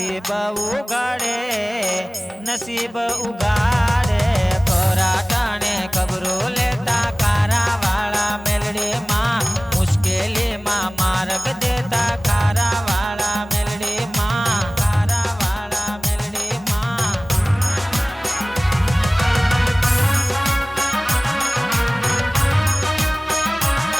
નસીબ ઉગાડે નસીબ ઉગાડે પરાટાને કબરો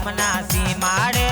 રામના સીમાડે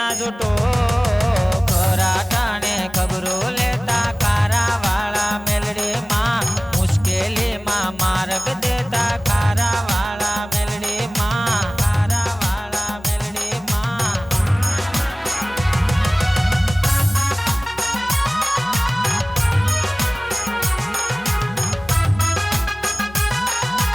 ના જોટો ખરા ટાણે ખબરો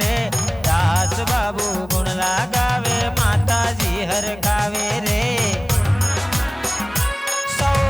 રે. દાસ બાબુ ગુણ લગાવે, માતાજી હરખાવે રે. સૌ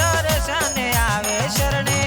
દર્શને આવે, શરણે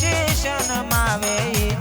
શેષન માવે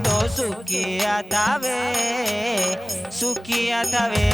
તો સુખિયા તાવે સુખિયા તાવે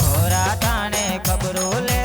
ખોરા ઠાણે ખબરો લે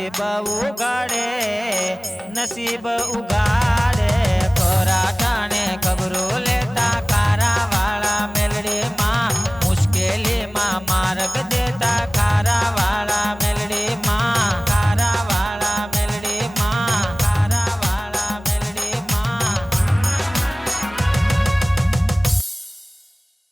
નસીબ ઉગાડે નસીબ ઉગાડે